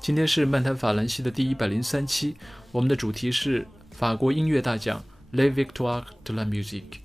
今天是漫谈法兰西的第一百零三期，我们的主题是法国音乐大奖 Le Victoire de la Musique。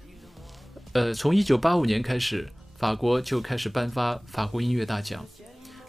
呃，从一九八五年开始，法国就开始颁发法国音乐大奖。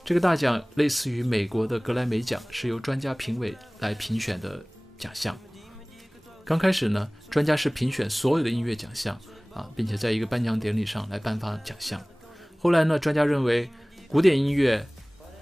这个大奖类似于美国的格莱美奖，是由专家评委来评选的奖项。刚开始呢，专家是评选所有的音乐奖项啊，并且在一个颁奖典礼上来颁发奖项。后来呢，专家认为古典音乐、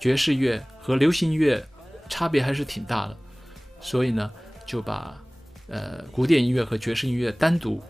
爵士乐和流行音乐差别还是挺大的，所以呢，就把呃古典音乐和爵士音乐单独。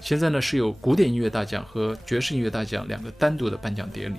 现在呢是有古典音乐大奖和爵士音乐大奖两个单独的颁奖典礼。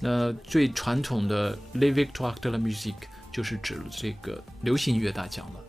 那最传统的 Le Victoire de la Musique 就是指这个流行音乐大奖了。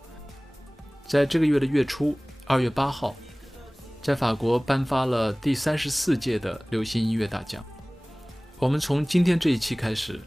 在这个月的月初，二月八号，在法国颁发了第三十四届的流行音乐大奖。我们从今天这一期开始，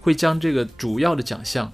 会将这个主要的奖项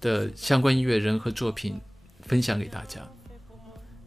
的相关音乐人和作品分享给大家。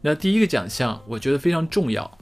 那第一个奖项，我觉得非常重要，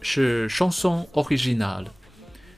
是 Chanson Originale。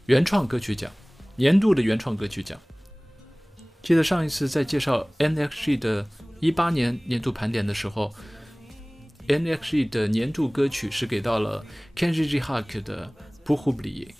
原创歌曲奖，年度的原创歌曲奖。记得上一次在介绍 NXG 的一八年年度盘点的时候，NXG 的年度歌曲是给到了 Kenji G Hark 的《不呼不离》。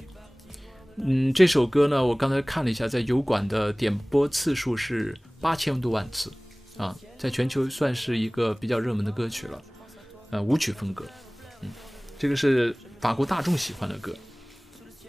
嗯，这首歌呢，我刚才看了一下，在油管的点播次数是八千多万次啊，在全球算是一个比较热门的歌曲了。呃，舞曲风格，嗯，这个是法国大众喜欢的歌。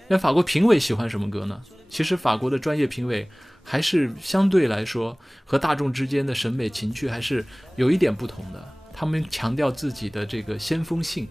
那法国评委喜欢什么歌呢？其实法国的专业评委还是相对来说和大众之间的审美情趣还是有一点不同的。他们强调自己的这个先锋性，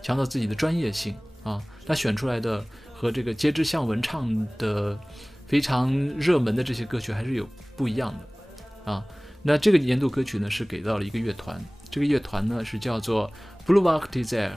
强调自己的专业性啊。他选出来的和这个街知巷闻唱的非常热门的这些歌曲还是有不一样的啊。那这个年度歌曲呢是给到了一个乐团，这个乐团呢是叫做 Blue Rock Desire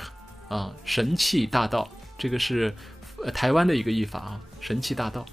啊，神气大道。这个是。呃，台湾的一个译法啊，神奇大道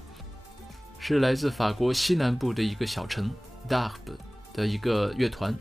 是来自法国西南部的一个小城 d a r b 的一个乐团。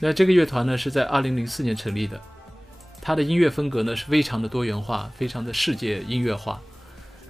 那这个乐团呢是在2004年成立的，它的音乐风格呢是非常的多元化，非常的世界音乐化。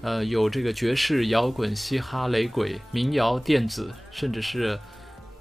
呃，有这个爵士、摇滚、嘻哈、雷鬼、民谣、电子，甚至是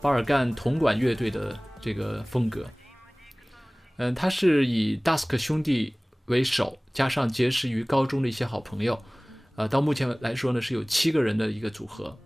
巴尔干铜管乐队的这个风格。嗯，它是以 Dusk 兄弟。为首，加上结识于高中的一些好朋友，呃，到目前来说呢，是有七个人的一个组合。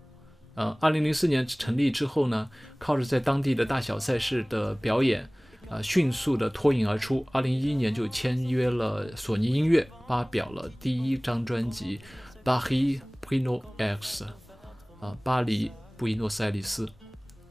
呃，二零零四年成立之后呢，靠着在当地的大小赛事的表演，啊，迅速的脱颖而出。二零一一年就签约了索尼音乐，发表了第一张专辑《Paris Buenos Aires》，啊，巴黎布宜诺斯艾利斯。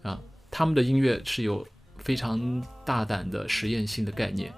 啊，他们的音乐是有非常大胆的实验性的概念。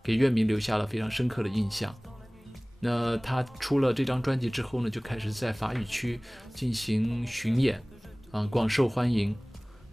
给乐迷留下了非常深刻的印象。那他出了这张专辑之后呢，就开始在法语区进行巡演，啊，广受欢迎。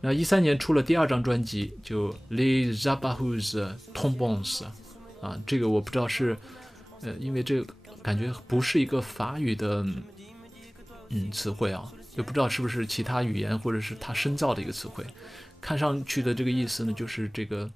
那一三年出了第二张专辑，就《Les Zabahus Tombons》，啊，这个我不知道是，呃，因为这个感觉不是一个法语的，嗯，词汇啊，也不知道是不是其他语言或者是他深造的一个词汇。看上去的这个意思呢，就是这个。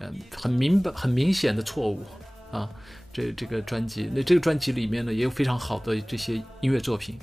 嗯，很明白、很明显的错误啊！这这个专辑，那这个专辑里面呢，也有非常好的这些音乐作品。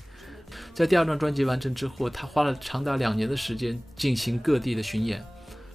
在第二张专辑完成之后，他花了长达两年的时间进行各地的巡演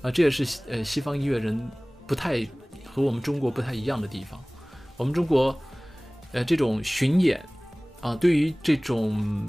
啊，这也是呃西方音乐人不太和我们中国不太一样的地方。我们中国呃这种巡演啊，对于这种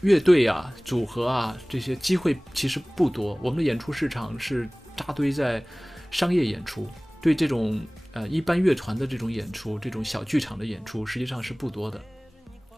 乐队啊、组合啊这些机会其实不多。我们的演出市场是扎堆在。商业演出对这种呃一般乐团的这种演出，这种小剧场的演出实际上是不多的，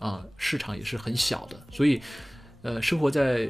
啊，市场也是很小的。所以，呃，生活在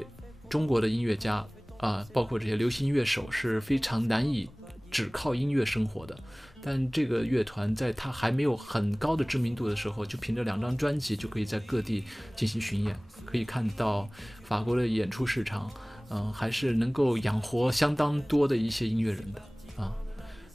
中国的音乐家啊，包括这些流行乐手是非常难以只靠音乐生活的。但这个乐团在他还没有很高的知名度的时候，就凭着两张专辑就可以在各地进行巡演，可以看到法国的演出市场嗯，还是能够养活相当多的一些音乐人的啊。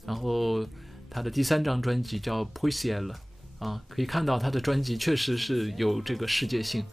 然后他的第三张专辑叫《p o e s i e l 啊，可以看到他的专辑确实是有这个世界性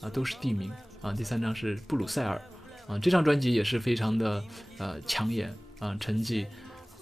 啊，都是地名啊。第三张是布鲁塞尔啊，这张专辑也是非常的呃抢眼啊，成绩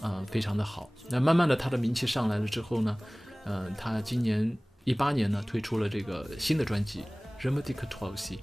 啊非常的好。那慢慢的他的名气上来了之后呢，呃，他今年一八年呢推出了这个新的专辑《r e m e d i c t w e l c e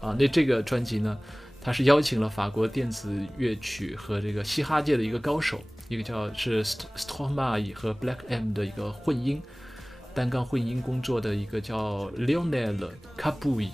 啊，那这个专辑呢，他是邀请了法国电子乐曲和这个嘻哈界的一个高手。一个叫是 Stromae 和 Black M 的一个混音，单杠混音工作的一个叫 Leonel c a p u i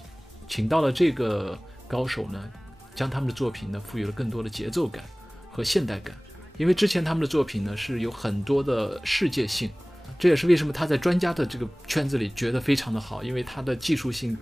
请到了这个高手呢，将他们的作品呢赋予了更多的节奏感和现代感。因为之前他们的作品呢是有很多的世界性，这也是为什么他在专家的这个圈子里觉得非常的好，因为他的技术性，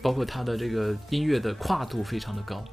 包括他的这个音乐的跨度非常的高，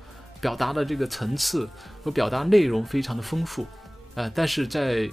表达的这个层次和表达内容非常的丰富。呃，但是在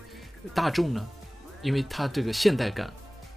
大众呢，因为他这个现代感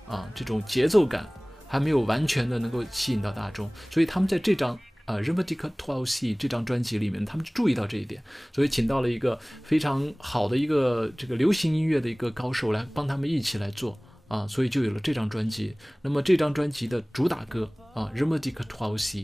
啊，这种节奏感还没有完全的能够吸引到大众，所以他们在这张啊《r e m e d i c Twelve C》这张专辑里面，他们就注意到这一点，所以请到了一个非常好的一个这个流行音乐的一个高手来帮他们一起来做啊，所以就有了这张专辑。那么这张专辑的主打歌啊《r e m e d i c Twelve C》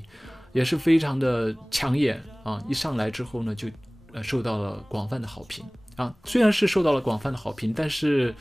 也是非常的抢眼啊，一上来之后呢，就呃受到了广泛的好评。啊，虽然是受到了广泛的好评，但是，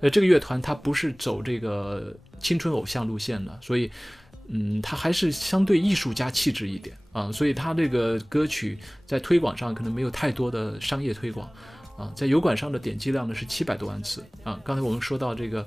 呃，这个乐团它不是走这个青春偶像路线的，所以，嗯，它还是相对艺术家气质一点啊，所以它这个歌曲在推广上可能没有太多的商业推广，啊，在油管上的点击量呢是七百多万次啊。刚才我们说到这个，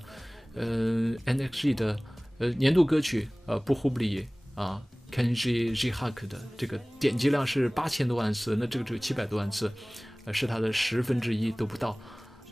呃，NXG 的呃年度歌曲呃不呼不离啊，Kenji j h a k 的这个点击量是八千多万次，那这个只有七百多万次。呃是他的十分之一都不到，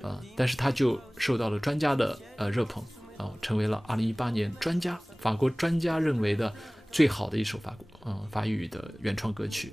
啊，但是他就受到了专家的呃热捧啊，成为了二零一八年专家法国专家认为的最好的一首法国嗯法语的原创歌曲。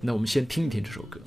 那我们先听一听这首歌。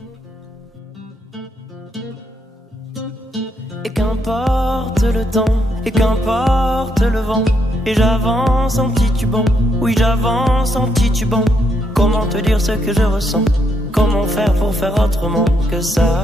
Comment faire pour faire autrement que ça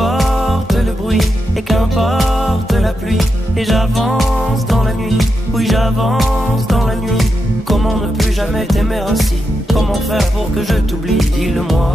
qu'importe le bruit, et qu'importe la pluie, et j'avance dans la nuit, oui j'avance dans la nuit. Comment ne plus jamais t'aimer ainsi? Comment faire pour que je t'oublie? Dis-le-moi.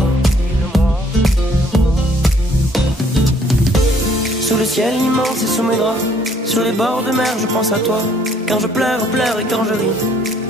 Sous le ciel immense et sous mes draps, sur les bords de mer, je pense à toi. Quand je pleure, pleure et quand je ris,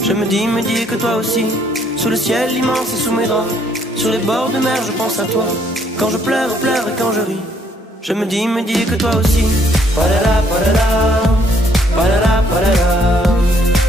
je me dis, me dis que toi aussi, sous le ciel immense et sous mes draps, sur les bords de mer, je pense à toi. Quand je pleure, pleure et quand je ris, je me dis, me dis que toi aussi. Palala, palala, palala, palala,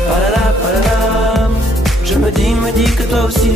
palala, palala. Je me dis, me dis que toi aussi.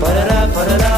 Palala, palala,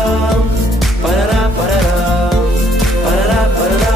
palala, palala, palala, palala.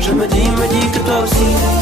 Je me dis, me dis que toi aussi.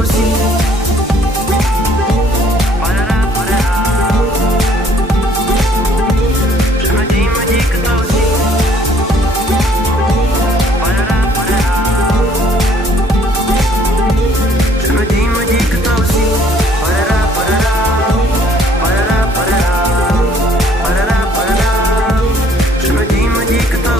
Rosie.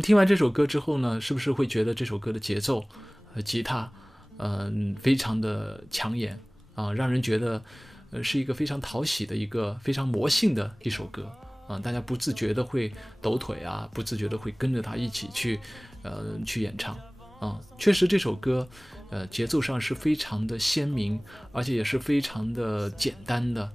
听完这首歌之后呢，是不是会觉得这首歌的节奏和吉他，嗯，非常的抢眼啊，让人觉得呃是一个非常讨喜的一个非常魔性的一首歌啊，大家不自觉的会抖腿啊，不自觉的会跟着他一起去呃去演唱啊。确实这首歌呃节奏上是非常的鲜明，而且也是非常的简单的，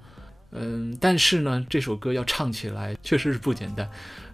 嗯，但是呢这首歌要唱起来确实是不简单，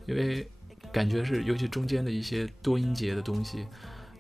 因为。感觉是，尤其中间的一些多音节的东西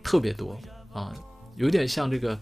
特别多啊，有点像这个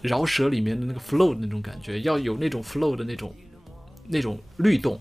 饶舌里面的那个 flow 那种感觉，要有那种 flow 的那种那种律动，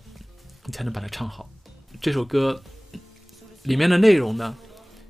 你才能把它唱好。这首歌里面的内容呢，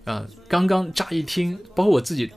啊，刚刚乍一听，包括我自己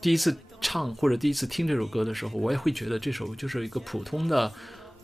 第一次唱或者第一次听这首歌的时候，我也会觉得这首就是一个普通的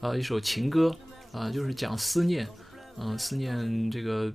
呃一首情歌啊，就是讲思念，嗯，思念这个。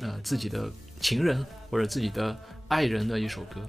呃，自己的情人或者自己的爱人的一首歌，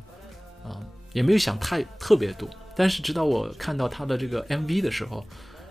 啊，也没有想太特别多。但是直到我看到他的这个 MV 的时候，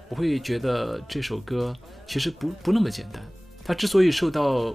我会觉得这首歌其实不不那么简单。他之所以受到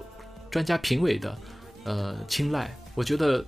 专家评委的呃青睐，我觉得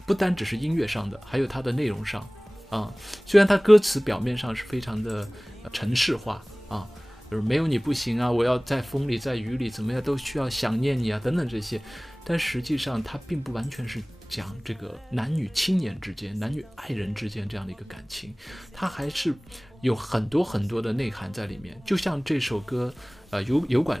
不单只是音乐上的，还有它的内容上啊。虽然他歌词表面上是非常的城市化啊。就是没有你不行啊！我要在风里，在雨里，怎么样都需要想念你啊，等等这些。但实际上，它并不完全是讲这个男女青年之间、男女爱人之间这样的一个感情，它还是有很多很多的内涵在里面。就像这首歌，呃，油油管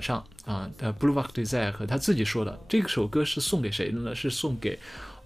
上啊呃 Blue Rock Desire 和他自己说的，这首歌是送给谁的呢？是送给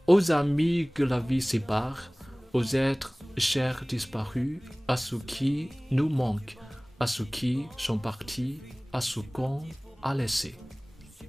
Aux amis que la vie sépare, aux êtres chers disparus, à ceux qui nous manque Asuki sont partis, Asukon a laissé，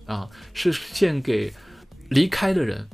啊，是献给离开的人，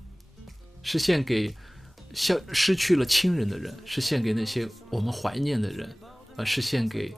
是献给消失去了亲人的人，是献给那些我们怀念的人，啊，是献给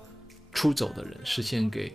出走的人，是献给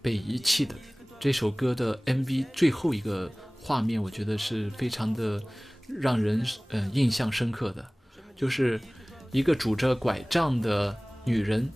被遗弃的人。这首歌的 MV 最后一个画面，我觉得是非常的让人呃印象深刻的，就是一个拄着拐杖的女人。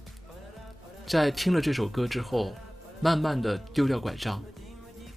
在听了这首歌之后，慢慢的丢掉拐杖，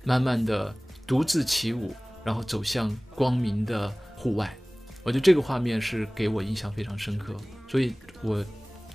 慢慢的独自起舞，然后走向光明的户外。我觉得这个画面是给我印象非常深刻，所以我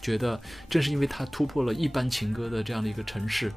觉得正是因为它突破了一般情歌的这样的一个城市，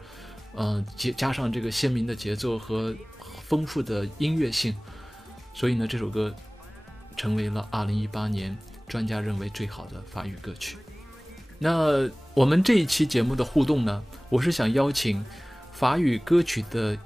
嗯，加加上这个鲜明的节奏和丰富的音乐性，所以呢，这首歌成为了2018年专家认为最好的法语歌曲。那我们这一期节目的互动呢，我是想邀请法语歌曲的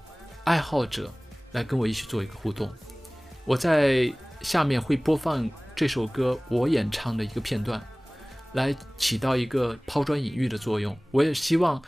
爱好者来跟我一起做一个互动。我在下面会播放这首歌我演唱的一个片段，来起到一个抛砖引玉的作用。我也希望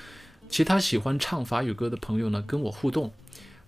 其他喜欢唱法语歌的朋友呢跟我互动，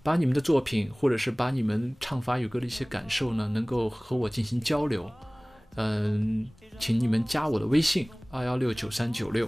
把你们的作品或者是把你们唱法语歌的一些感受呢，能够和我进行交流。嗯，请你们加我的微信二幺六九三九六，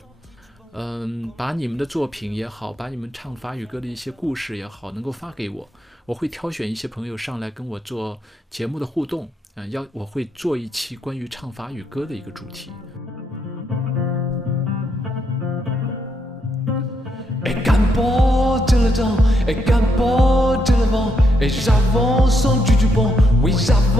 嗯，把你们的作品也好，把你们唱法语歌的一些故事也好，能够发给我，我会挑选一些朋友上来跟我做节目的互动，嗯，要我会做一期关于唱法语歌的一个主题。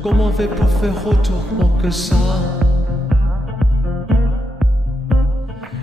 Et qu'importe le temps, et qu'importe le vent, et j'avance en du du bon, oui j'avance en du du bon. Comment te dire ce que je ressens, comment faire pour faire autrement que ça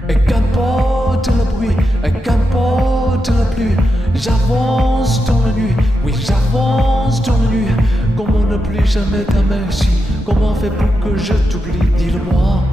Et qu'importe le bruit, et qu'importe la pluie, j'avance dans la nuit, oui j'avance dans la nuit. Comment ne plus jamais t'aimer si, comment faire pour que je t'oublie, dis-le-moi.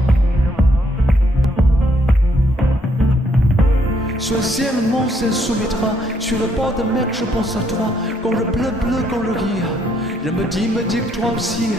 Sur le ciel, mon ciel soumettra. Sur le bord de mer, je pense à toi. Quand le bleu, bleu, quand le rire. Je me dis, me dis que toi aussi.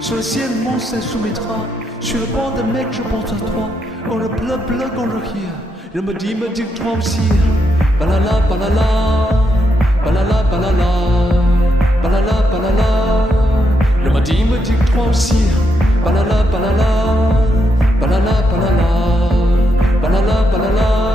Sur le ciel, mon ciel soumettra. Sur le bord de mer, je pense à toi. Quand le bleu, bleu, quand le rire. Je me dis, me dis que toi aussi. Balala, balala. Balala, balala. Balala, balala. Je me dis, me dis que toi aussi. Balala, balala. Balala, balala. Balala, balala.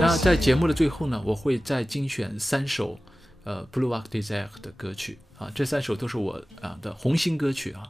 那在节目的最后呢，我会再精选三首 呃 Blue Rock Desire 的歌曲啊，这三首都是我啊的红心歌曲啊。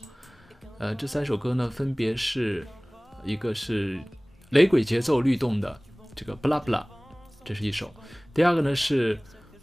呃，这三首歌呢，分别是一个是雷鬼节奏律动的这个 Bla Bla，这是一首。第二个呢是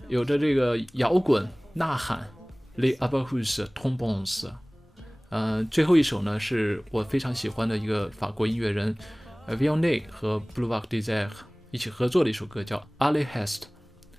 有着这个摇滚呐喊 Le Abahus Tombons。嗯，最后一首呢是我非常喜欢的一个法国音乐人 v i o n n e 和 Blue Vac Desire 一起合作的一首歌，叫《a l l e Hest》。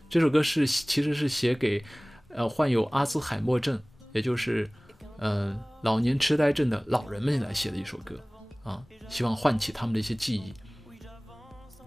这首歌是其实是写给呃患有阿兹海默症，也就是呃老年痴呆症的老人们来写的一首歌啊，希望唤起他们的一些记忆。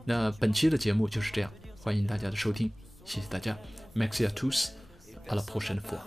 那本期的节目就是这样，欢迎大家的收听，谢谢大家 maxiatus population four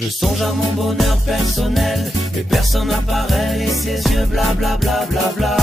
Je songe à mon bonheur personnel, mais personne n'apparaît et ses yeux blablabla. Bla, bla.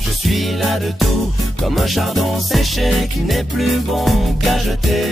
Je suis là de tout, comme un chardon séché qui n'est plus bon qu'à jeter.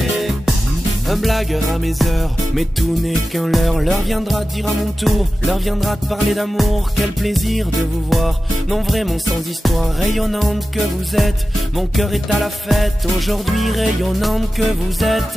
Un blagueur à mes heures, mais tout n'est qu'un leurre. L'heure viendra dire à mon tour, l'heure viendra de parler d'amour. Quel plaisir de vous voir, non vraiment sans histoire, rayonnante que vous êtes. Mon cœur est à la fête, aujourd'hui rayonnante que vous êtes.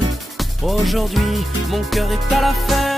Aujourd'hui, mon cœur est à la fête.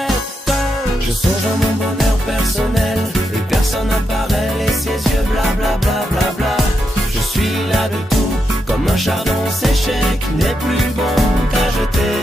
Je songe à mon bonheur personnel, et personne n'apparaît, et ses yeux blablabla. Bla, bla, bla. Je suis là de tout, comme un chardon séché qui n'est plus bon qu'à jeter.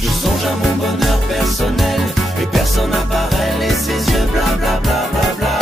Je songe à mon bonheur personnel et personne n'apparaît et ses yeux blablabla bla, bla, bla.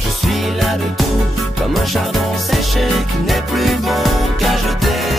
Je suis là de tout comme un chardon séché qui n'est plus bon qu'à jeter.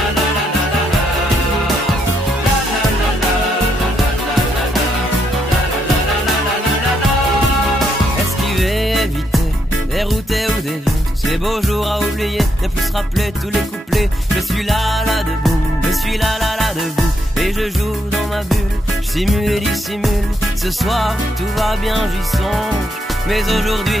Ces beaux jours à oublier, ne plus se rappeler tous les couplets. Je suis là, là debout, je suis là, là, là debout. Et je joue dans ma bulle, je simule et dissimule. Ce soir, tout va bien, j'y songe. Mais aujourd'hui,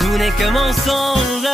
tout n'est que mensonge.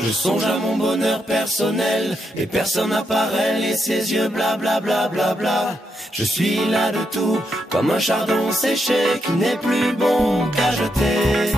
Je songe à mon bonheur personnel et personne n'apparaît et ses yeux blablabla bla, bla, bla. Je suis là de tout comme un chardon séché qui n'est plus bon qu'à jeter.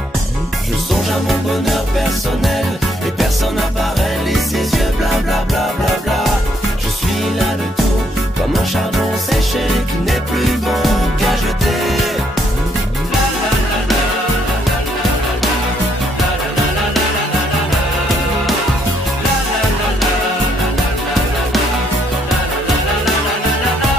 Je songe à mon bonheur personnel et personne n'apparaît et ses yeux blablabla bla, bla, bla. Je suis là de tout comme un chardon séché qui n'est plus bon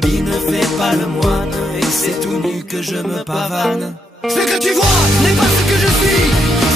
L'habit ne fait pas le moine, et c'est tout nu que je me pavane. Ce que tu vois n'est pas ce que je suis,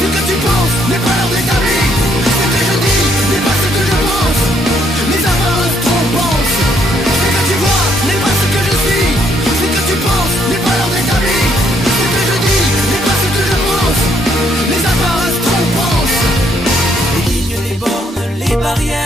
ce que tu penses n'est pas l'ordre établi. Ce que je dis n'est pas ce que je pense, mes apparences trompantes. Ce que tu vois n'est pas ce que je suis, ce que tu penses n'est pas l'ordre établi. Ce que je dis n'est pas ce que je pense, les apparences trompantes. Les lignes, les bornes, les barrières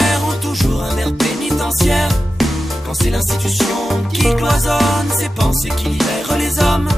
c'est l'institution qui cloisonne ses pensées qui libèrent les hommes.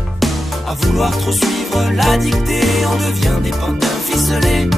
À vouloir trop suivre la dictée, on devient des pantins ficelés.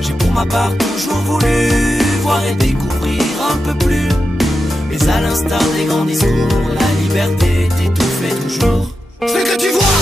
J'ai pour ma part toujours voulu voir et découvrir un peu plus. Mais à l'instar des grands discours, la liberté t'étouffait toujours. Ce que tu vois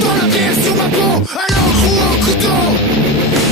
dans la pierre sur ma peau, à l'encre ou au couteau,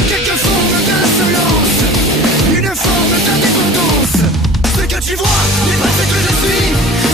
quelques formes d'insolence, une forme d'indépendance. Ce que tu vois n'est pas ce que je suis,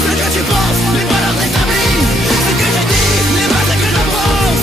ce que tu penses n'est pas l'ordre établi, ce que je dis n'est pas ce que je pense,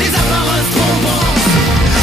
les apparences trompantes.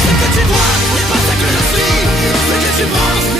Ce que tu vois n'est pas ce que je suis, ce que tu penses